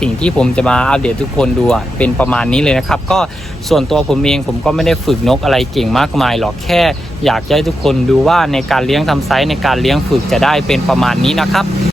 สิ่งที่ผมจะมาอัปเดตทุกคนดูเป็นประมาณนี้เลยนะครับ ก็ส่วนตัวผมเองผมก็ไม่ได้ฝึกนกอะไรเก่งมากมายหรอกแค่ อยากจะให้ทุกคนดูว่าในการเลี้ยงทำไซส์ในการเลี้ยงฝึกจะได้เป็นประมาณนี้นะครับ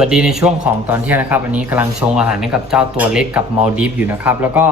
วัสดีในช่วงของตอนเที่ยงนะครับวันนี้กำลังชงอาหารให้กับเจ้าตัวเล็กกับมาลดิฟอยู่นะครับ แล้วก็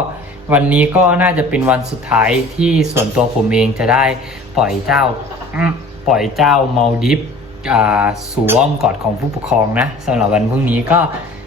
วันนี้ก็น่าจะเป็นวันสุดท้ายที่ส่วนตัวผมเองจะได้ปล่อยเจ้าปล่อยเจ้ามาลดิฟสู่อ้อมกอดของผู้ปกครองนะสำหรับวันพรุ่งนี้ก็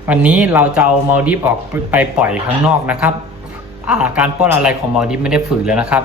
วันนี้เราจะเอามาลดิฟออกไปปล่อยข้างนอกนะครับาการป้อนอะไรของมาลดิฟไม่ได้ฝึกแล้วนะครับ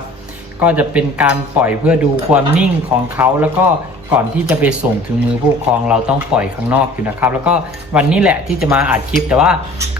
ก็จะเป็นการปล่อยเพื่อดูความนิ่งของเขาแล้วก็ ก่อนที่จะไปส่งถึงมือผู้ปกครองเราต้องปล่อยข้างนอกอยู่นะครับ แล้วก็วันนี้แหละที่จะมาอัดคลิป แต่ว่า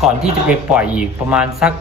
ก่อนที่จะไปปล่อยอีกประมาณสัก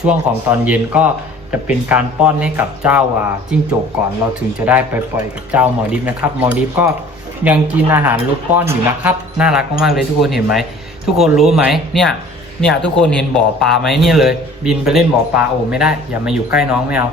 ช่วงของตอนเย็นก็จะเป็นการป้อนให้กับเจ้าอ่าจิ้งจกก่อนเราถึงจะได้ไปปล่อยกับเจ้าหมอดิฟนะครับหมอดิฟก็ยังกินอาหารลูกป้อนอยู่นะครับ น่ารักมากๆเลยทุกคนเห็นไหมทุกคนรู้ไหมเนี่ยเนี่ยทุกคนเห็นบ่อปลาไหมเนี่ยเลย บินไปเล่นบ่อปลาโอ้ไม่ได้ อย่ามาอยู่ใกล้น้องไม่เอา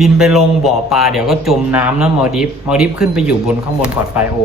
บินไปลงบ่อปลาเดี๋ยวก็จมน้ำนะมอดิฟมอดิฟขึ้นไปอยู่บนข้างบนกอนไปโอ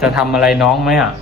จะทำอะไรน้องไหมอะ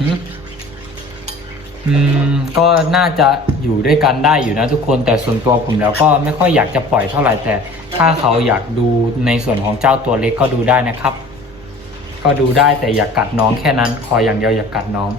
หืมอืม ก็น่าจะอยู่ด้วยกันได้อยู่นะทุกคนแต่ส่วนตัวผมแล้วก็ไม่ค่อยอยากจะปล่อยเท่าไหร่แต่ ถ้าเขาอยากดูในส่วนของเจ้าตัวเล็กก็ดูได้นะครับ ก็ดูได้แต่อย่ากกัดน้องแค่นั้นขออย่างเดียวอย่ากกัดน้อง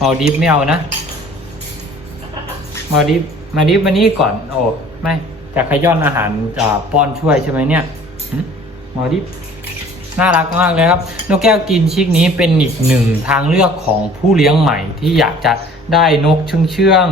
มอดิฟไม่เอานะมาดิฟมาดิฟมานี่ก่อน โอ้ไม่ จะขย้อนอาหารป้อนช่วยใช่ไหมเนี่ยหึมาดิน่ารักมากเลยครับ นกแก้วกินชิกนี้เป็นอีกหนึ่งทางเลือกของผู้เลี้ยงใหม่ที่อยากจะได้นกเชื่องเชื่อง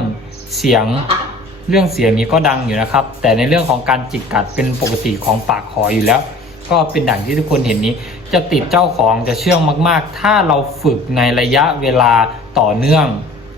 เสียงเรื่องเสียงนี้ก็ดังอยู่นะครับ แต่ในเรื่องของการจิกกัดเป็นปกติของปากขออยู่แล้ว ก็เป็นดังที่ทุกคนเห็นนี้ จะติดเจ้าของจะเชื่องมาก ๆ ถ้าเราฝึกในระยะเวลาต่อเนื่อง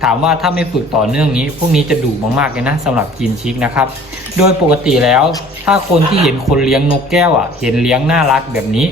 ถามว่าถ้าไม่ฝึกต่อเนื่องนี้ พวกนี้จะดุมากๆเลยนะสำหรับกินชิกนะครับ โดยปกติแล้ว ถ้าคนที่เห็นคนเลี้ยงนกแก้วอะ เห็นเลี้ยงน่ารักแบบนี้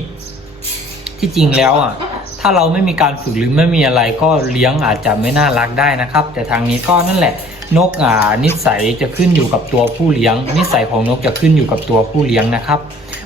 ที่จริงแล้วอะ ถ้าเราไม่มีการฝึกหรือไม่มีอะไรก็เลี้ยงอาจจะไม่น่ารักได้นะครับ แต่ทางนี้ก็นั่นแหละนกอ่านิสัยจะขึ้นอยู่กับตัวผู้เลี้ยง นิสัยของนกจะขึ้นอยู่กับตัวผู้เลี้ยงนะครับ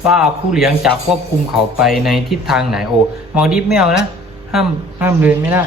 ว่าผู้เลี้ยงจะควบคุมเขาไปในทิศทางไหนโอ้มอดิฟไม่เอานะ ห้ามห้ามเลยไม่ได้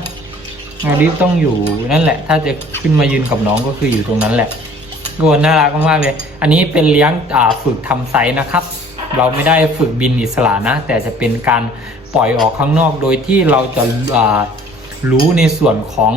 มอลดิฟต้องอยู่นั่นแหละ ถ้าจะขึ้นมายืนกับน้องก็คืออยู่ตรงนั้นแหละโกนน่ารักมากๆเลย อันนี้เป็นเลี้ยงฝึกทำไซส์นะครับ เราไม่ได้ฝึกบินอิสระนะ แต่จะเป็นการปล่อยออกข้างนอก โดยที่เราจะารู้ในส่วนของ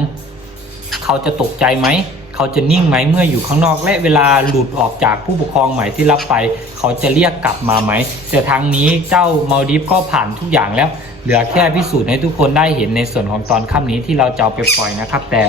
เขาจะตกใจไหม เขาจะนิ่งไหมเมื่ออยู่ข้างนอก และเวลาหลุดออกจากผู้ปกครองใหม่ที่รับไป เขาจะเรียกกลับมาไหมแต่ทางนี้เจ้ามาลดิฟก็ผ่านทุกอย่างแล้ว เหลือแค่พิสูจน์ให้ทุกคนได้เห็นในส่วนของตอนค่ำนี้ที่เราจะเอาไปปล่อยนะครับ แต่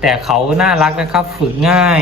แต่เขาน่ารักนะครับ ฝึกง่าย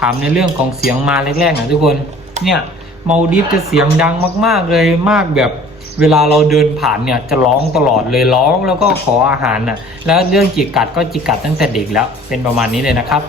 ถามในเรื่องของเสียงมาแรกๆนะทุกคนเนี่ยมาดิฟจะเสียงดังมาก ๆเลยมากแบบเวลาเราเดินผ่านเนี่ยจะร้องตลอดเลยร้องแล้วก็ขออาหารน่ะแล้วเรื่องจิกกัดก็จิกกัดตั้งแต่เด็กแล้วเป็นประมาณนี้เลยนะครับ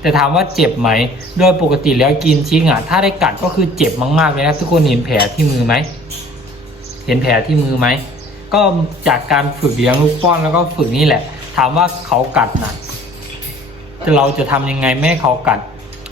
แต่ถามว่าเจ็บไหม โดยปกติแล้วกินชิงอะ ถ้าได้กัดก็คือเจ็บมากๆเลยนะทุกคนเห็นแผลที่มือไหม เห็นแผลที่มือไหม ก็จากการฝึกเลี้ยงลูกป้อนแล้วก็ฝึกนี่แหละ ถามว่าเขากัดนะเราจะทำยังไงไม่ให้เขากัด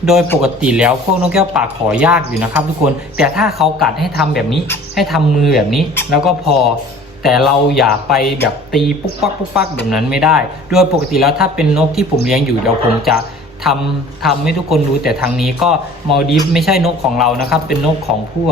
โดยปกติแล้วพวกนกแก้วปากขอยากอยู่นะครับ ทุกคนแต่ถ้าเขากัดให้ทำแบบนี้ ให้ทำมือแบบนี้ แล้วก็พอแต่เราอย่าไปแบบตีปุ๊กปักปุ๊กปักแบบนั้นไม่ได้ โดยปกติแล้วถ้าเป็นนกที่ผมเลี้ยงอยู่เดี๋ยวผมจะ ทำทำให้ทุกคนรู้แต่ทางนี้ก็มาลดิฟไม่ใช่นกของเรานะครับ เป็นนกของผู้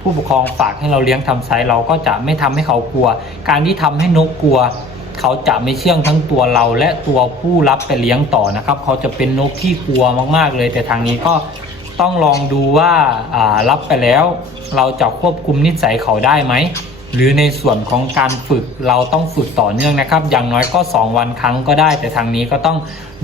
ผู้ปกครองฝากให้เราเลี้ยงทำไซส์เราก็จะไม่ทำให้เขากลัว การที่ทำให้นกกลัว เขาจะไม่เชื่องทั้งตัวเราและตัวผู้รับไปเลี้ยงต่อนะครับ เขาจะเป็นนกที่กลัวมากๆเลย แต่ทางนี้ก็ต้องลองดูว่ารับไปแล้ว เราจะควบคุมนิสัยเขาได้ไหม หรือในส่วนของการฝึกเราต้องฝึกต่อเนื่องนะครับ อย่างน้อยก็ 2 วันครั้งก็ได้ แต่ทางนี้ก็ต้อง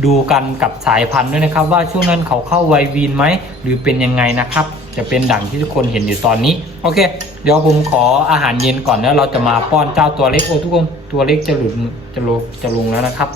ดูกันกับสายพันธุ์ด้วยนะครับ ว่าช่วงนั้นเขาเข้าไววีนไหมหรือเป็นยังไงนะครับ จะเป็นดั่งที่ทุกคนเห็นอยู่ตอนนี้โอเค เดี๋ยวผมขออาหารเย็นก่อนแล้วเราจะมาป้อนเจ้าตัวเล็กโอ้ทุกคนตัวเล็กจะหลุดจะลงจะลงแล้วนะครับ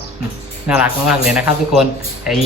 น่ารักมากๆเลยนะครับ ทุกคนไอ้ย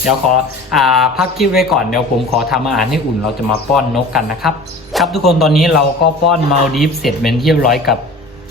เดี๋ยวขออ่าพักคลิปไว้ก่อนเดี๋ยวผมขอทำอาหารให้อุ่นเราจะมาป้อนนกกันนะครับ ครับทุกคนตอนนี้เราก็ป้อนมาลดีฟเสร็จเป็นที่เรียบร้อยกับ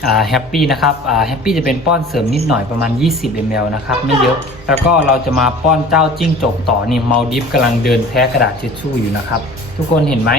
อ่าแฮปปี้นะครับอ่าแฮปปี้จะเป็นป้อนเสริมนิดหน่อยประมาณ 20 ml นะครับไม่เยอะ แล้วก็เราจะมาป้อนเจ้าจิ้งจกต่อนี่เมาดิฟกำลังเดินแพ้กระดาษทิชชู่อยู่นะครับ ทุกคนเห็นไหม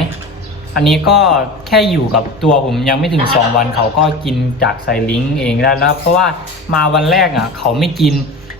อันนี้ก็แค่อยู่กับตัวผมยังไม่ถึง 2 วันเขาก็กินจากไซลิงเองได้แล้ว เพราะว่ามาวันแรกอะเขาไม่กิน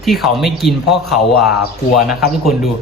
ที่เขาไม่กินเพราะเขาอ่ากลัวนะครับ ทุกคนดู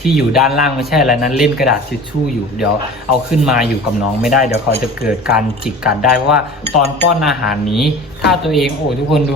ที่อยู่ด้านล่างไม่ใช่อะไรนั้นเล่นกระดาษทิชชู่อยู่เดี๋ยวเอาขึ้นมาอยู่กับน้องไม่ได้เดี๋ยวเขาจะเกิดการจิกกัดได้เพราะว่าตอนป้อนอาหารนี้ ถ้าตัวเองโอ้ทุกคนดู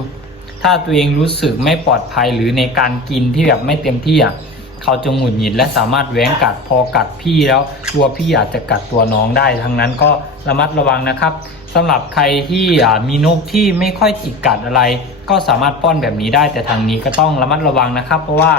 ถ้าตัวเองรู้สึกไม่ปลอดภัยหรือในการกินที่แบบไม่เต็มที่อะเขาจะหงุดหงิดและสามารถแหวงกัดพอกัดพี่แล้วตัวพี่อาจจะกัดตัวน้องได้ทั้งนั้นก็ระมัดระวังนะครับ สำหรับใครที่มีนกที่ไม่ค่อยจิกกัดอะไร ก็สามารถป้อนแบบนี้ได้แต่ทางนี้ก็ต้องระมัดระวังนะครับ เพราะว่า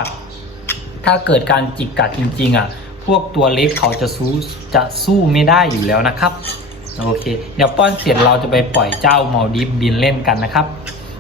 ถ้าเกิดการจิกกัดจริง ๆอะพวกตัวเล็กเขาจะสู้จะสู้ไม่ได้อยู่แล้วนะครับโอเค เดี๋ยวป้อนเสร็จเราจะไปปล่อยเจ้าเมาดิฟบินเล่นกันนะครับ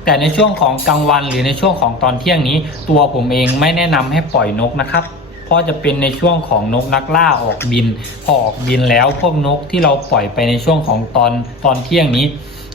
แต่ในช่วงของกลางวันหรือในช่วงของตอนเที่ยงนี้ ตัวผมเองไม่แนะนำให้ปล่อยนกนะครับ เพราะจะเป็นในช่วงของนกนักล่าออกบิน พอออกบินแล้วพวกนกที่เราปล่อยไปในช่วงของตอนตอนเที่ยงนี้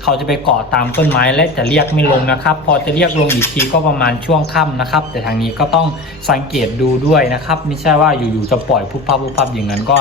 เขาจะไปเกาะตามต้นไม้และจะเรียกไม่ลงนะครับ พอจะเรียกลงอีกทีก็ประมาณช่วงค่ำนะครับ แต่ทางนี้ก็ต้องสังเกตดูด้วยนะครับ ไม่ใช่ว่าอยู่ๆจะปล่อยพุบพับพุบพับอย่างนั้นก็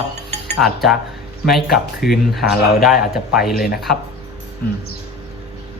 อาจจะไม่กลับคืนหาเราได้อาจจะไปเลยนะครับ อืม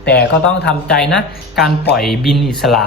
แต่ก็ต้องทำใจนะ การปล่อยบินอิสระ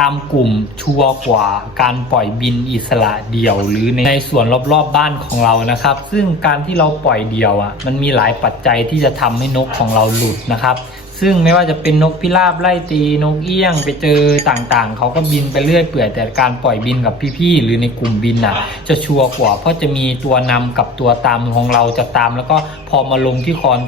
ตามกลุ่มชัวร์กว่า การปล่อยบินอิสระเดี่ยว หรือในส่วนรอบๆบบ้านของเรานะครับ ซึ่งการที่เราปล่อยเดี่ยวอะมันมีหลายปัจจัยที่จะทำให้นกของเราหลุดนะครับ ซึ่งไม่ว่าจะเป็นนกพิราบไล่ตีนกเอี้ยงไปเจอต่างๆ เขาก็บินไปเรื่อยเปื่อยแต่การปล่อยบินกับพี่ๆหรือในกลุ่มบินน่ะ จะชัวร์กว่าเพราะจะมีตัวนำกับตัวตามของเราจะตาม แล้วก็พอมาลงที่คอน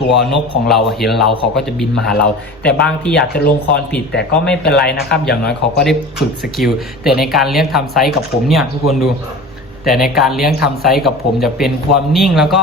ตัวนกของเราเห็นเราเขาก็จะบินมาหาเรา แต่บางที่อาจจะลงคอนผิด แต่ก็ไม่เป็นไรนะครับ อย่างน้อยเขาก็ได้ฝึกสกิลแต่ในการเลี้ยงทำไซส์กับผมเนี่ยทุกคนดู แต่ในการเลี้ยงทำไซส์กับผมจะเป็นความนิ่งแล้วก็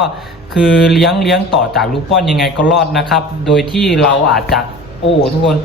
คือเลี้ยงเลี้ยงต่อจากลูกป้อนยังไงก็รอดนะครับ โดยที่เราอาจจะโอ้ทุกคน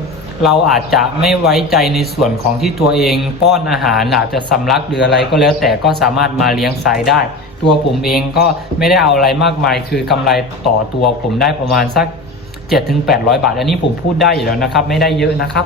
เราอาจจะไม่ไว้ใจในส่วนของที่ตัวเองป้อนอาหารอาจจะสำลักหรืออะไรก็แล้วแต่ก็สามารถมาเลี้ยงไซส์ได้ ตัวผมเองก็ไม่ได้เอาอะไรมากมาย คือกำไรต่อตัวผมได้ประมาณสัก 7-800 บาท อันนี้ผมพูดได้อยู่แล้วนะครับ ไม่ได้เยอะนะครับ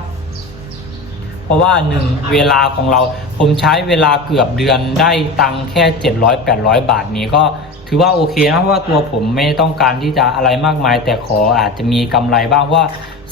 ราะว่าหนึ่งเวลาของเราผมใช้เวลาเกือบเดือนได้ตังค์แค่ 700 800 บาทนี้ก็ถือว่าโอเคนะเพราะว่าตัวผมไม่ต้องการที่จะอะไรมากมาย แต่ขออาจจะมีกำไรบ้างว่า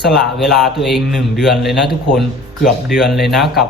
สละเวลาตัวเอง 1 เดือนเลยนะทุกคนเกือบเดือนเลยนะกับ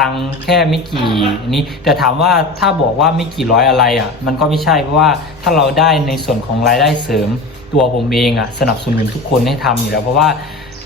ตังแค่ไม่กี่นี้แต่ถามว่าถ้าบอกว่าไม่กี่ร้อยอะไรอะ มันก็ไม่ใช่เพราะว่าถ้าเราได้ในส่วนของรายได้เสริมตัวผมเองอะ สนับสนุนทุกคนให้ทำอยู่แล้วเพราะว่า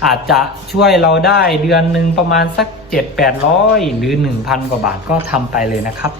อาจจะช่วยเราได้เดือนหนึ่งประมาณสัก 7 8 0 0 หรือ 1,000 กว่าบาทก็ทำไปเลยนะครับ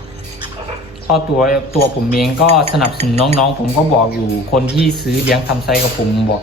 เพราะตัวตัวผมเองก็สนับสนุนน้องๆ ผมก็บอกอยู่คนที่ซื้อเลี้ยงทำไซกับผมบอก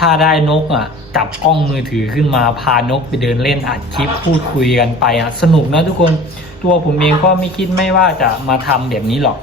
ถ้าได้นกอะจับกล้องมือถือขึ้นมาพานกไปเดินเล่นอัดคลิปพูดคุยกันไปอะสนุกนะทุกคนตัวผมเองก็ไม่คิดไม่ว่าจะมาทำแบบนี้หรอก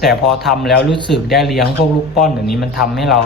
แต่พอทำแล้วรู้สึกได้เลี้ยงพวกลูกป้อนแบบนี้มันทำให้เรา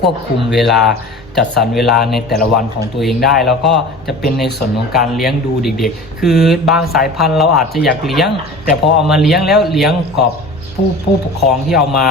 ควบคุมเวลา จัดสรรเวลาในแต่ละวันของตัวเองได้ แล้วก็จะเป็นในส่วนของการเลี้ยงดูเด็กๆ คือบางสายพันธุ์เราอาจจะอยากเลี้ยง แต่พอเอามาเลี้ยงแล้วเลี้ยงกับผู้ผู้ปกครองที่เอามา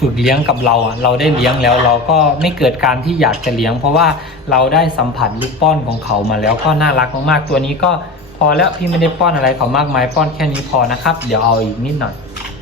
ฝึกเลี้ยงกับเราอะเราได้เลี้ยงแล้วเราก็ไม่เกิดการที่อยากจะเลี้ยง เพราะว่าเราได้สัมผัสลูกป้อนของเขามาแล้วก็น่ารักมากๆตัวนี้ก็พอแล้วพี่ไม่ได้ป้อนอะไรเขามากมายป้อนแค่นี้พอนะครับ เดี๋ยวเอาอีกนิดหน่อย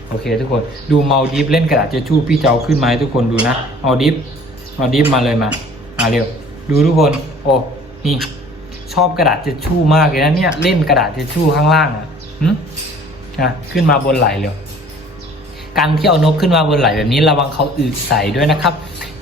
โอเค ทุกคนดูเมาดิฟเล่นกระดาษเจชู่พี่จะเอาขึ้นมาให้ทุกคนดูนะเอาดิฟเอาดิฟมาเลยมา มาเร็ว ดูทุกคน โอ้ นี่ ชอบกระดาษเจชู่มากเลยนะเนี่ย เล่นกระดาษเจชู่ข้างล่างอะหึอะขึ้นมาบนไหล่เร็ว การที่เอานกขึ้นมาบนไหล่แบบนี้ระวังเขาอึใส่ด้วยนะครับ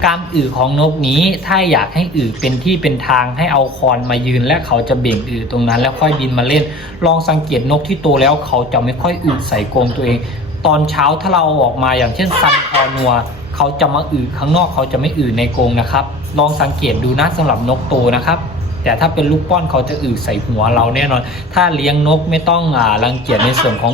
การอึของนกนี้ถ้าอยากให้อึเป็นที่เป็นทางให้เอาคอนมายืนและเขาจะเบ่งอึตรงนั้น แล้วค่อยบินมาเล่น ลองสังเกตนกที่โตแล้วเขาจะไม่ค่อยอึใส่กรงตัวเอง ตอนเช้าถ้าเราอาออกมาอย่างเช่นซันคอนัว เขาจะมาอืดข้างนอกเขาจะไม่อืดในกรงนะครับ ลองสังเกตดูนะสำหรับนกโตนะครับ แต่ถ้าเป็นลูกป้อนเขาจะอืดใส่หัวเราแน่นอน ถ้าเลี้ยงนกไม่ต้องอ่ารังเกียจในส่วนของ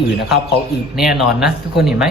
อืดนะครับเขาอืดแน่นอนนะ ทุกคนเห็นไหม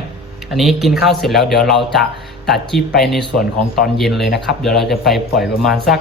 อันนี้กินข้าวเสร็จแล้วเดี๋ยวเราจะตัดคลิปไปในส่วนของตอนเย็นเลยนะครับ เดี๋ยวเราจะไปปล่อยประมาณสัก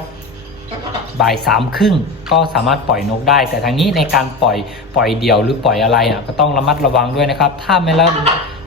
บ่ายสามครึ่งก็สามารถปล่อยนกได้ แต่ทางนี้ในการปล่อยปล่อยเดี่ยวหรือปล่อยอะไรอะก็ต้องระมัดระวังด้วยนะครับ ถ้าไม่ละ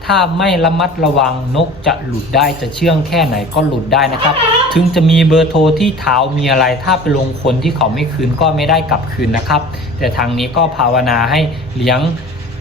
ถ้าไม่ระมัดระวังนกจะหลุดได้จะเชื่องแค่ไหนก็หลุดได้นะครับ ถึงจะมีเบอร์โทรที่เท้ามีอะไร ถ้าไปลงคนที่เขาไม่คืนก็ไม่ได้กลับคืนนะครับ แต่ทางนี้ก็ภาวนาให้เลี้ยง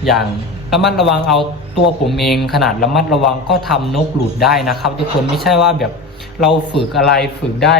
อย่างระมัดระวังเอาตัวผมเองขนาดระมัดระวังก็ทำนกหลุดได้นะครับ ทุกคนไม่ใช่ว่าแบบเราฝึกอะไรฝึกได้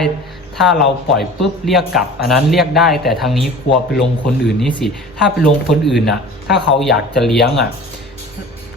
ถ้าเราปล่อยปุ๊บเรียกกลับ อันนั้นเรียกได้ แต่ทางนี้กลัวไปลงคนอื่นนี่สิ ถ้าไปลงคนอื่นอะ ถ้าเขาอยากจะเลี้ยงอะ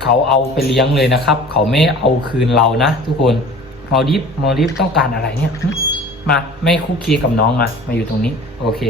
เขาเอาไปเลี้ยงเลยนะครับ เขาไม่เอาคืนเรานะ ทุกคนมอดิฟมอดิฟต้องการอะไรเนี่ยมาไม่คุกคีกับน้องมา มาอยู่ตรงนี้ โอเค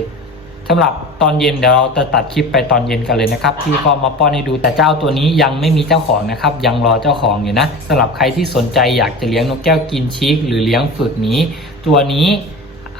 สำหรับตอนเย็นเดี๋ยวเราจะตัดคลิปไปตอนเย็นกันเลยนะครับพี่ก็มาป้อนให้ดูแต่เจ้าตัวนี้ยังไม่มีเจ้าของนะครับ ยังรอเจ้าของอยู่นะสำหรับใครที่สนใจอยากจะเลี้ยงนกแก้วกินชีกหรือเลี้ยงฝึกนี้ ตัวนี้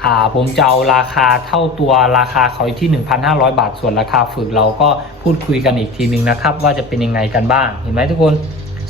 อ่าผมจะเอาราคาเท่าตัวราคาเขาที่ 1,500 บาท ส่วนราคาฝึกเราก็พูดคุยกันอีกทีนึงนะครับ ว่าจะเป็นยังไงกันบ้าง เห็นไหมทุกคน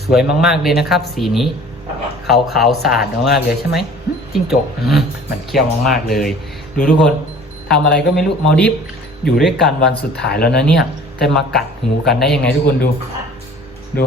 สวยมากๆเลยนะครับ สีนี้ขาวขาวสะอาดมากเลยใช่ไหมหึจิ้งจกมันเขี้ยวมากๆเลย ดูทุกคนทำอะไรก็ไม่รู้มอดิฟอยู่ด้วยกันวันสุดท้ายแล้วนะเนี่ยจะมากัดหูกันได้ยังไงทุกคนดู ดู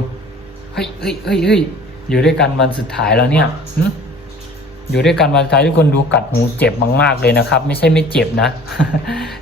เฮ้ยเฮ้ยเฮ้ยเฮ้ยอยู่ด้วยกันวันสุดท้ายแล้วเนี่ย อยู่ด้วยกันวันสุดท้ายทุกคนดูกัดหูเจ็บมากๆเลยนะครับ ไม่ใช่ไม่เจ็บนะ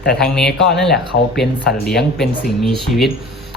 แต่ทางนี้ก็นั่นแหละเขาเป็นสัตว์เลี้ยงเป็นสิ่งมีชีวิต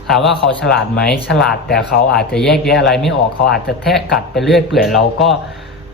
ถามว่าเขาฉลาดไหมฉลาดแต่เขาอาจจะแยกแยะอะไรไม่ออกเขาอาจจะแทะกัดไปเรื่อยเปื่อยเราก็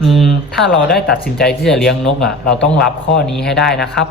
อืม ถ้าเราได้ตัดสินใจที่จะเลี้ยงนกอะ เราต้องรับข้อนี้ให้ได้นะครับ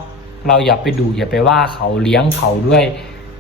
เราอย่าไปดูอย่าไปว่าเขาเลี้ยงเขาด้วย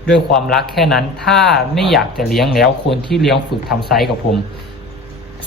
ด้วยความรักแค่นั้น ถ้าไม่อยากจะเลี้ยงแล้วคนที่เลี้ยงฝึกทำไซส์กับผม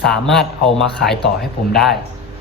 สามารถเอามาขายต่อให้ผมได้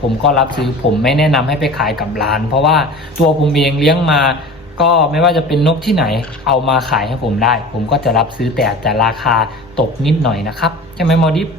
ผมก็รับซื้อผมไม่แนะนำให้ไปขายกับร้าน เพราะว่าตัวผมเองเลี้ยงมา ก็ไม่ว่าจะเป็นนกที่ไหน เอามาขายให้ผมได้ ผมก็จะรับซื้อแต่อาจจะราคาตกนิดหน่อยนะครับใช่ไหมมอดิฟ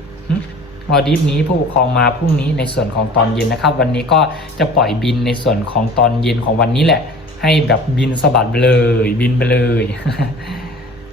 มอดิฟนี้ผู้ปกครองมาพรุ่งนี้ในส่วนของตอนเย็นนะครับ วันนี้ก็จะปล่อยบินในส่วนของตอนเย็นของวันนี้แหละ ให้แบบบินสะบัดไปเลย บินไปเลย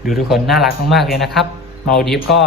ดูทุกคนน่ารักมากๆเลยนะครับมาดิฟก็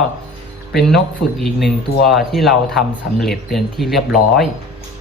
เป็นนกฝึกอีกหนึ่งตัวที่เราทำสำเร็จเป็นที่เรียบร้อย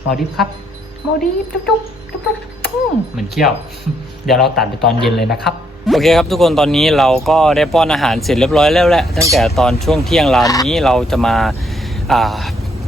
มาดิฟครับมาดิฟจุ๊บจุ๊บจุ๊บจุ๊บอืมเหมือนเขี้ยว เดี๋ยวเราตัดไปตอนเย็นเลยนะครับ โอเคครับทุกคนตอนนี้เราก็ได้ป้อนอาหารเสร็จเรียบร้อยแล้วแหละตั้งแต่ตอนช่วงเที่ยงราวนี้เราจะมาอ่า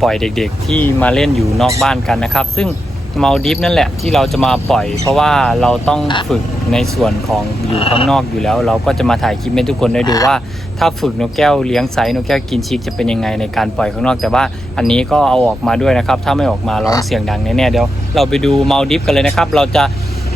ปล่อยเด็กๆที่มาเล่นอยู่นอกบ้านกันนะครับ ซึ่งเมาดิฟนั่นแหละที่เราจะมาปล่อย เพราะว่าเราต้องฝึกในส่วนของอยู่ข้างนอกอยู่แล้ว เราก็จะมาถ่ายคลิปให้ทุกคนได้ดูว่า ถ้าฝึกนกแก้วเลี้ยงไซส์นกแก้วกินชีกจะเป็นยังไงในการปล่อยข้างนอก แต่ว่าอันนี้ก็เอาออกมาด้วยนะครับ ถ้าไม่ออกมาร้องเสียงดังแน่ๆเดี๋ยวเราไปดูมาดิฟกันเลยนะครับ เราจะ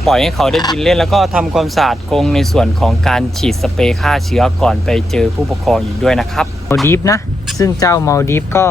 ปล่อยให้เขาได้บินเล่นแล้วก็ทำความสะอาดกรงในส่วนของการฉีดสเปรย์ฆ่าเชื้อก่อนไปเจอผู้ปกครองอีกด้วยนะครับมาดิฟนะซึ่งเจ้ามาดิฟก็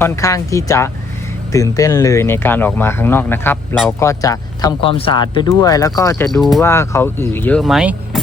ค่อนข้างที่จะ ตื่นเต้นเลยในการออกมาข้างนอกนะครับ เราก็จะทำความสะอาดไปด้วย แล้วก็จะดูว่าเขาอือเยอะไหม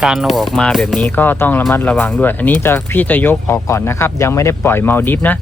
การเอาออกมาแบบนี้ก็ต้องระมัดระวังด้วย อันนี้จะพี่จะยกออกก่อนนะครับ ยังไม่ได้ปล่อยมาดิฟนะ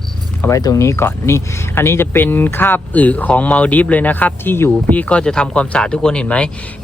เอาไว้ตรงนี้ก่อนนี่ อันนี้จะเป็นคาบอึของมาลดิฟเลยนะครับ ที่อยู่พี่ก็จะทำความสะอาดทุกคนเห็นไหม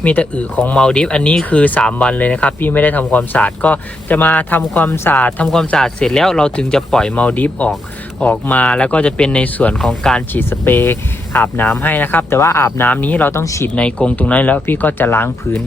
มีแต่อึของมาลดิฟอันนี้คือ 3 วันเลยนะครับ พี่ไม่ได้ทำความสะอาดก็จะมาทำความสะอาดทำความสะอาดเสร็จแล้วเราถึงจะปล่อยมาลดิฟออกออกมา แล้วก็จะเป็นในส่วนของการฉีดสเปรย์อาบน้ำให้นะครับ แต่ว่าอาบน้ำนี้เราต้องฉีดในกรงตรงนั้นแล้วพี่ก็จะล้างพื้น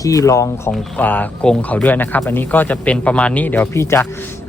ที่รองของอกรงเขาด้วยนะครับ อันนี้ก็จะเป็นประมาณนี้เดี๋ยวพี่จะ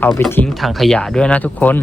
เอาไปทิ้งทางขยะด้วยนะทุกคน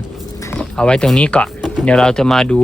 เอาไว้ตรงนี้ก่อนเดี๋ยวเราจะมาดู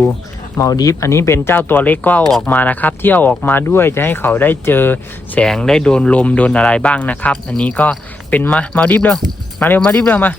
มาดิฟอันนี้เป็นเจ้าตัวเล็กก็เอาออกมานะครับเที่ยวออกมาด้วยจะให้เขาได้เจอแสงได้โดนลมโดนอะไรบ้างนะครับ อันนี้ก็เป็นมามาดิฟเร็วมาเร็วมาดิฟเร็วมา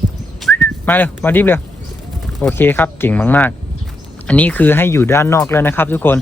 มาเร็วมาดิฟเร็วโอเคครับเก่งมาก ๆ อันนี้คือให้อยู่ด้านนอกแล้วนะครับ ทุกคน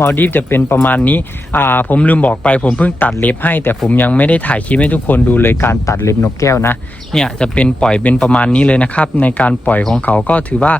มาดิฟจะเป็นประมาณนี้อ่าผมลืมบอกไปผมเพิ่งตัดเล็บให้ แต่ผมยังไม่ได้ถ่ายคลิปให้ทุกคนดูเลยการตัดเล็บนกแก้วนะ เนี่ยจะเป็นปล่อยเป็นประมาณนี้เลยนะครับ ในการปล่อยของเขาก็ถือว่า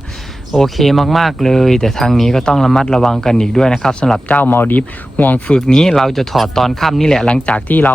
โอเคมากๆเลย แต่ทางนี้ก็ต้องระมัดระวังกันอีกด้วยนะครับสำหรับเจ้ามาดิฟห่วงฝึกนี้เราจะถอดตอนค่ำนี่แหละหลังจากที่เรา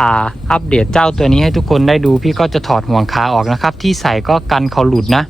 อ่าอัปเดตเจ้าตัวนี้ให้ทุกคนได้ดูพี่ก็จะถอดห่วงขาออกนะครับ ที่ใส่ก็กันเขาหลุดนะ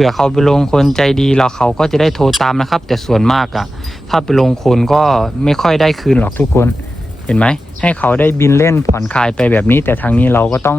ผื่อเขาไปลงคนใจดีเราเขาก็จะได้โทรตามนะครับ แต่ส่วนมากอะ่ะ ถ้าไปลงคนก็ไม่ค่อยได้คืนหรอกทุกคนเห็นไหมให้เขาได้บินเล่นผ่อนคลายไปแบบนี้ แต่ทางนี้เราก็ต้อง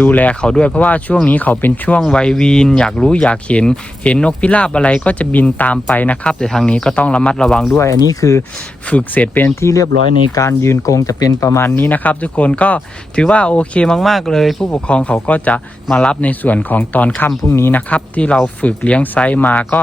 ดูแลเขาด้วยเพราะว่าช่วงนี้เขาเป็นช่วงวัยวีน อยากรู้อยากเห็น เห็นนกพิราบอะไรก็จะบินตามไปนะครับ แต่ทางนี้ก็ต้องระมัดระวังด้วย อันนี้คือฝึกเสร็จเป็นที่เรียบร้อยในการยืนกรงจะเป็นประมาณนี้นะครับ ทุกคนก็ถือว่าโอเคมากๆเลย ผู้ปกครองเขาก็จะมารับในส่วนของตอนค่ำพรุ่งนี้นะครับ ที่เราฝึกเลี้ยงไซมาก็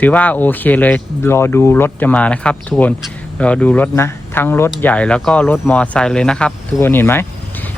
ถือว่าโอเคเลยรอดูรถจะมานะครับ ทุกคนรอดูรถนะ ทั้งรถใหญ่แล้วก็รถมอไซค์เลยนะครับ ทุกคนเห็นไหม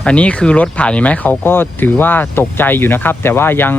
อันนี้คือรถผ่านเห็นไหมเขาก็ถือว่าตกใจอยู่นะครับ แต่ว่ายัง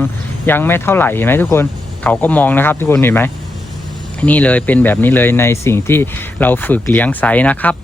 ยังไม่เท่าไหร่เห็นไหมทุกคนเขาก็มองนะครับทุกคนเห็นไหมนี่เลยเป็นแบบนี้เลยในสิ่งที่เราฝึกเลี้ยงไซส์นะครับ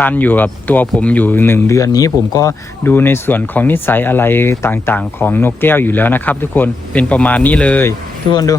การอยู่กับตัวผมอยู่หนึ่งเดือนนี้ผมก็ดูในส่วนของนิสัยอะไรต่างๆ ของนกแก้วอยู่แล้วนะครับ ทุกคนเป็นประมาณนี้เลย ทุกคนดู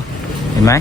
เห็นไหม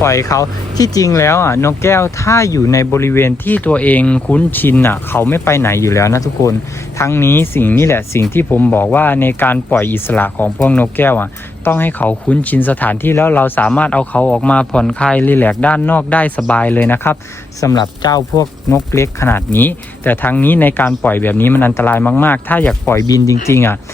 ปล่อยเขา ที่จริงแล้วอะนกแก้วถ้าอยู่ในบริเวณที่ตัวเองคุ้นชินอะ เขาไม่ไปไหนอยู่แล้วนะทุกคน ทั้งนี้สิ่งนี้แหละสิ่งที่ผมบอกว่าในการปล่อยอิสระของพวกนกแก้วอะต้องให้เขาคุ้นชินสถานที่แล้วเราสามารถเอาเขาออกมาผ่อนคลายรีแลกด้านนอกได้สบายเลยนะครับสำหรับเจ้าพวกนกเล็กขนาดนี้ แต่ทางนี้ในการปล่อยแบบนี้มันอันตรายมาก ๆ ถ้าอยากปล่อยบินจริง ๆอะ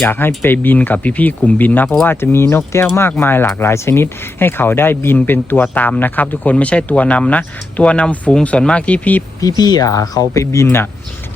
อยากให้ไปบินกับพี่ๆกลุ่มบินนะ เพราะว่าจะมีนกแก้วมากมายหลากหลายชนิด ให้เขาได้บินเป็นตัวตามนะครับ ทุกคนไม่ใช่ตัวนำนะ ตัวนำฝูงส่วนมากที่พี่พี่ๆอะเขาไปบินอะ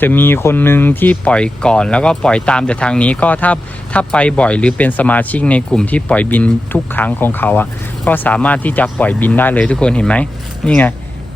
จะมีคนหนึ่งที่ปล่อยก่อนแล้วก็ปล่อยตามแต่ทางนี้ก็ถ้าถ้าไปบ่อยหรือเป็นสมาชิกในกลุ่มที่ปล่อยบินทุกครั้งของเขาอะ ก็สามารถที่จะปล่อยบินได้เลยทุกคนเห็นไหมนี่ไง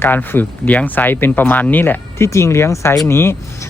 การฝึกเลี้ยงไซส์เป็นประมาณนี้แหละ ที่จริงเลี้ยงไซส์นี้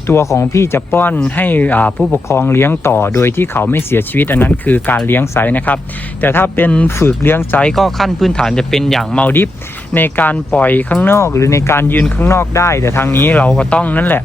ตัวของพี่จะป้อนให้อ่าผู้ปกครองเลี้ยงต่อโดยที่เขาไม่เสียชีวิตอันนั้นคือการเลี้ยงไซส์นะครับ แต่ถ้าเป็นฝึกเลี้ยงไซส์ก็ขั้นพื้นฐานจะเป็นอย่างเมาดิฟในการปล่อยข้างนอกหรือในการยืนข้างนอกได้ แต่ทางนี้เราก็ต้องนั่นแหละ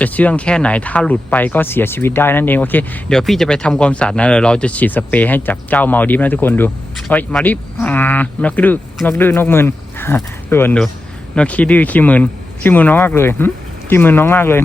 จะเชื่องแค่ไหนถ้าหลุดไปก็เสียชีวิตได้นั่นเองโอเคเดี๋ยวพี่จะไปทำความสะอาดนะเดี๋ยวเราจะฉีดสเปรย์ให้จับเจ้าเมาดิฟนะทุกคนดูเอ้ยมาดิฟนกดื้อนกดื้อนกมึนทุกคนดูนกขี้ดื้อขี้มึนขี้มึนน้องมากเลยขี้มึนน้องมากเลย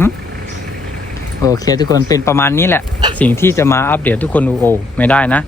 โอเค ทุกคนเป็นประมาณนี้แหละ สิ่งที่จะมาอัปเดตทุกคนดูโอ้ไม่ได้นะ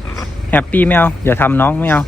แฮปปี้ไม่เอาอย่าทำน้องไม่เอา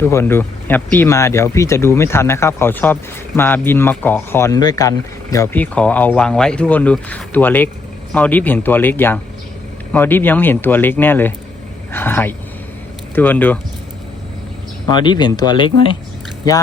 ทุกคนดูแฮปปี้มาเดี๋ยวพี่จะดูไม่ทันนะครับ เขาชอบมาบินมาเกาะคอนด้วยกัน เดี๋ยวพี่ขอเอาวางไว้ ทุกคนดูตัวเล็กมาดิฟเห็นตัวเล็กยังมาดิฟยังไม่เห็นตัวเล็กแน่เลยหายทุกคนดูมาดิฟเห็นตัวเล็กไหมอย่า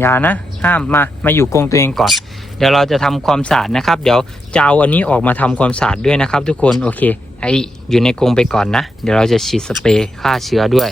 อย่านะ ห้ามมามาอยู่กรงตัวเองก่อน เดี๋ยวเราจะทำความสะอาดนะครับ เดี๋ยวจะเอาอันนี้ออกมาทำความสะอาดด้วยนะครับ ทุกคนโอเคไออยู่ในกรงไปก่อนนะ เดี๋ยวเราจะฉีดสเปรย์ฆ่าเชื้อด้วย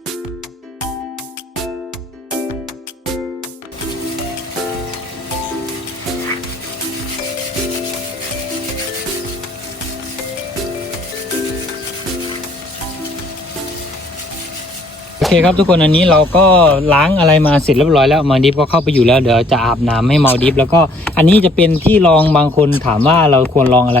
คครับทุกคนอันนี้เราก็ล้างอะไรมาเสร็จเรียบร้อยแล้วมาดิฟก็เข้าไปอยู่แล้วเดี๋ยวจะอาบน้ำให้มาดิฟแล้วก็อันนี้จะเป็นที่รองบางคนถามว่าเราควรลองอะไร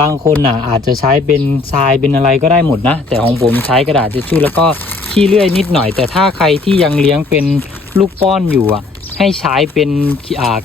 บางคนอะอาจจะใช้เป็นทรายเป็นอะไรก็ได้หมดนะ แต่ของผมใช้กระดาษทิชชู่แล้วก็ขี้เลื่อยนิดหน่อย แต่ถ้าใครที่ยังเลี้ยงเป็นลูกป้อนอยู่อะให้ใช้เป็น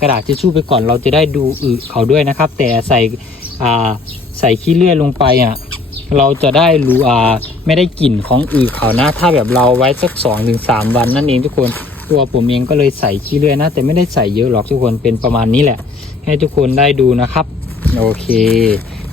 กระดาษทิชชู่ไปก่อนเราจะได้ดูอึเขาด้วยนะครับ แต่ใส่ใส่ขี้เลื่อยลงไปอะ เราจะได้รู้อ่าไม่ได้กลิ่นของอือเขานะ ถ้าแบบเราไว้สัก2อถึงสวันนั่นเองทุกคนตัวผมเองก็เลยใส่ขี้เลื่อยนะ แต่ไม่ได้ใส่เยอะหรอกทุกคนเป็นประมาณนี้แหละ ให้ทุกคนได้ดูนะครับ โอเค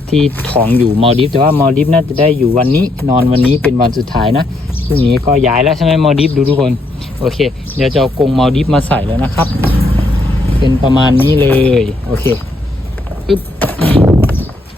ที่ท้องอยู่มอลดิฟแต่ว่ามอลดิฟน่าจะได้อยู่วันนี้ นอนวันนี้เป็นวันสุดท้ายนะพรุ่งนี้ก็ย้ายแล้วใช่ไหมมอลดิฟดูทุกคนโอเค เดี๋ยวจะเอากรงมอลดิฟมาใส่แล้วนะครับ เป็นประมาณนี้เลย โอเคอึ๊บ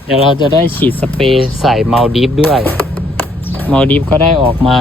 เดี๋ยวเราจะได้ฉีดสเปรย์ใส่มาลดิฟด้วยมาลดิฟก็ได้ออกมา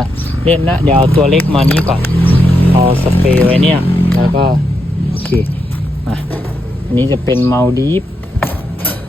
เล่นนะเดี๋ยวเอาตัวเล็กมานี้ก่อน เอาสเปรย์ไว้เนี่ย แล้วก็ โอเคมาอันนี้จะเป็นมาลดิฟ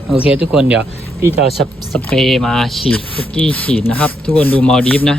โอเค ทุกคนเดี๋ยวพี่จะเอาสสเปรย์มาฉีดคุกกี้ฉีดนะครับ ทุกคนดูมาลดิฟนะ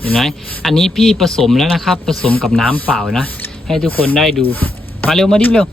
เห็นไหมอันนี้พี่ผสมแล้วนะครับ ผสมกับน้ำเปล่านะ ให้ทุกคนได้ดู มาเร็วมาดิฟเร็ว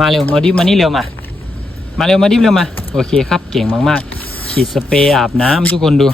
มาเร็วมาดิฟมานี่เร็วมา มาเร็วมาดิบเร็วมา โอเคครับเก่งมากๆ ฉีดสเปรย์อาบน้ำทุกคนดู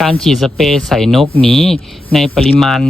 การฉีดสเปรย์ใส่นกนี้ในปริมาณ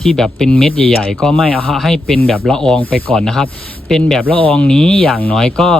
ที่แบบเป็นเม็ดใหญ่ ๆ ก็ไม่เอาให้เป็นแบบละอองไปก่อนนะครับ เป็นแบบละอองนี้อย่างน้อยก็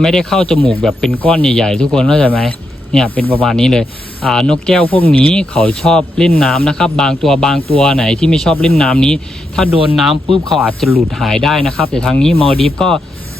ไม่ได้เข้าจมูกแบบเป็นก้อนใหญ่ ๆ ทุกคนเข้าใจไหม เนี่ยเป็นประมาณนี้เลยอ่านกแก้วพวกนี้เขาชอบเล่นน้ำนะครับ บางตัวบางตัวไหนที่ไม่ชอบเล่นน้ำนี้ ถ้าโดนน้ำปุ๊บเขาอาจจะหลุดหายได้นะครับ แต่ทางนี้มอดีฟก็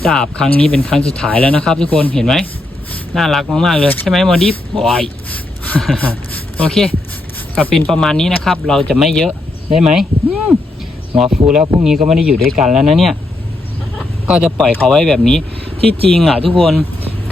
จับครั้งนี้เป็นครั้งสุดท้ายแล้วนะครับ ทุกคนเห็นไหมน่ารักมากๆเลยใช่ไหมมอดีฟบอยโอเคก็เป็นประมาณนี้นะครับ เราจะไม่เยอะได้ไหมอืมหัวฟูแล้วพรุ่งนี้ก็ไม่ได้อยู่ด้วยกันแล้วนะเนี่ย ก็จะปล่อยเขาไว้แบบนี้ ที่จริงอะทุกคน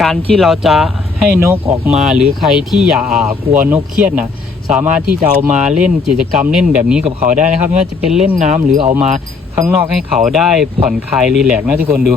การที่เราจะ ให้นกออกมาหรือใครที่อย่ากลัวนกเครียดนะสามารถที่จะเอามาเล่นกิจกรรมเล่นแบบนี้กับเขาได้นะครับไม่ว่าจะเป็นเล่นน้ำหรือเอามาข้างนอกให้เขาได้ผ่อนคลายรีแลกซ์นะทุกคนดู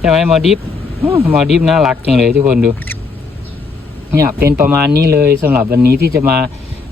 ใช่ไหมมอดิฟมอดิฟน่ารักจังเลยทุกคนดู เนี่ยเป็นประมาณนี้เลยสำหรับวันนี้ที่จะมา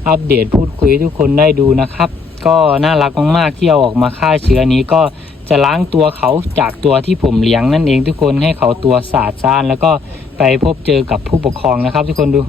อัปเดตพูดคุยทุกคนได้ดูนะครับ ก็น่ารักมากๆที่เอาออกมาฆ่าเชื้อนี้ก็ จะล้างตัวเขาจากตัวที่ผมเลี้ยงนั่นเองทุกคนให้เขาตัวสะอาดซ่านแล้วก็ไปพบเจอกับผู้ปกครองนะครับ ทุกคนดู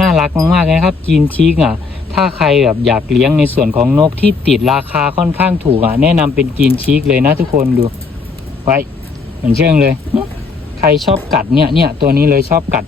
น่ารักมากๆเลยนะครับจีนชีกอะ ถ้าใครแบบอยากเลี้ยงในส่วนของนกที่ติดราคาค่อนข้างถูกอะ แนะนำเป็นจีนชีกเลยนะทุกคนดูไว้เหมือนเชื่องเลย ใครชอบกัดเนี่ยเนี่ยตัวนี้เลยชอบกัด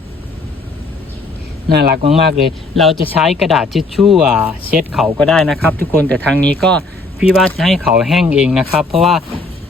น่ารักมากๆเลย เราจะใช้กระดาษทิชชู่อะเช็ดเขาก็ได้นะครับ ทุกคนแต่ทางนี้ก็ พี่ว่าจะให้เขาแห้งเองนะครับ เพราะว่า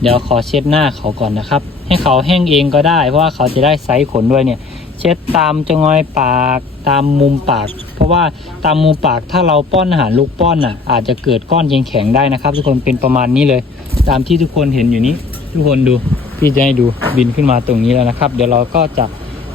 เดี๋ยวขอเช็ดหน้าเขาก่อนนะครับ ให้เขาแห้งเองก็ได้ เพราะว่าเขาจะได้ไซส์ขนด้วยเนี่ย เช็ดตามจงอยปากตามมุมปาก เพราะว่าตามมุมปากถ้าเราป้อนอาหารลูกป้อนอะ อาจจะเกิดก้อนแข็งๆได้นะครับ ทุกคนเป็นประมาณนี้เลย ตามที่ทุกคนเห็นอยู่นี้ ทุกคนดูพี่จะให้ดูบินขึ้นมาตรงนี้แล้วนะครับ เดี๋ยวเราก็จะ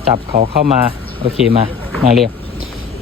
จับเขาเข้ามาโอเคมามาเร็ว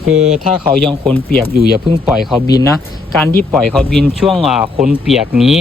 คือถ้าเขายังขนเปียกอยู่อย่าเพิ่งปล่อยเขาบินนะ การที่ปล่อยเขาบินช่วงอ่าขนเปียกนี้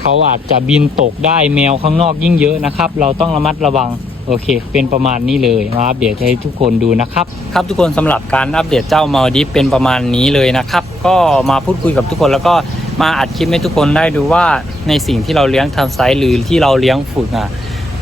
เขาอาจจะบินตกได้แมวข้างนอกยิ่งเยอะนะครับ เราต้องระมัดระวังโอเค เป็นประมาณนี้เลยมาอัปเดตให้ทุกคนดูนะครับ ครับทุกคนสำหรับการอัปเดตเจ้ามาดิฟเป็นประมาณนี้เลยนะครับ ก็มาพูดคุยกับทุกคนแล้วก็มาอัดคลิปให้ทุกคนได้ดูว่าในสิ่งที่เราเลี้ยงทำไซส์หรือที่เราเลี้ยงฝึกอะ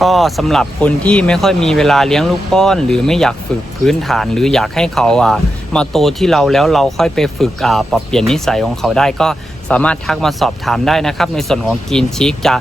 ก็สำหรับคนที่ไม่ค่อยมีเวลาเลี้ยงลูกป้อน หรือไม่อยากฝึกพื้นฐาน หรืออยากให้เขาอะมาโตที่เราแล้วเราค่อยไปฝึกอ่าปรับเปลี่ยนนิสัยของเขาได้ก็สามารถทักมาสอบถามได้นะครับ ในส่วนของกินชิกจะ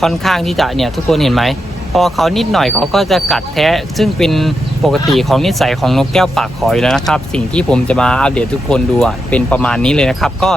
ค่อนข้างที่จะเนี่ยทุกคนเห็นไหม พอเขานิดหน่อยเขาก็จะกัดแท้ซึ่งเป็นปกติของนิสัยของนกแก้วปากขออยู่แล้วนะครับ สิ่งที่ผมจะมาอัปเดตทุกคนดูเป็นประมาณนี้เลยนะครับ ก็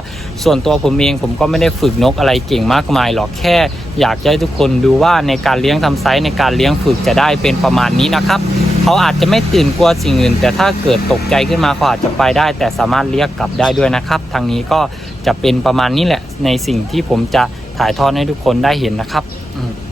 ส่วนตัวผมเองผมก็ไม่ได้ฝึกนกอะไรเก่งมากมายหรอกแค่ อยากจะให้ทุกคนดูว่าในการเลี้ยงทำไซส์ในการเลี้ยงฝึกจะได้เป็นประมาณนี้นะครับเขาอาจจะไม่ตื่นกลัวสิ่งอื่น แต่ถ้าเกิดตกใจขึ้นมาเขาอาจจะไปได้ แต่สามารถเรียกกลับได้ด้วยนะครับ ทางนี้ก็จะเป็นประมาณนี้แหละในสิ่งที่ผมจะถ่ายทอดให้ทุกคนได้เห็นนะครับ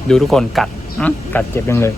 ดูทุกคนกัด กัดเจ็บยังเลย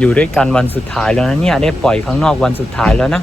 อยู่ด้วยกันวันสุดท้ายแล้วนะเนี่ยได้ปล่อยข้างนอกวันสุดท้ายแล้วนะ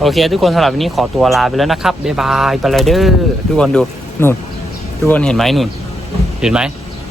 โอเค ทุกคนสำหรับวันนี้ขอตัวลาไปแล้วนะครับบ๊ายบายไปเลยเด้อทุกคนดูนู่น ทุกคนเห็นไหมนู่น เห็นไหม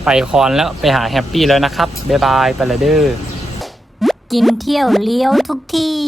ไปคอนแล้วไปหาแฮปปี้แล้วนะครับบ๊ายบายไปเลยเด้อกินเที่ยวเลี้ยวทุกที่